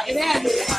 Akin na yan.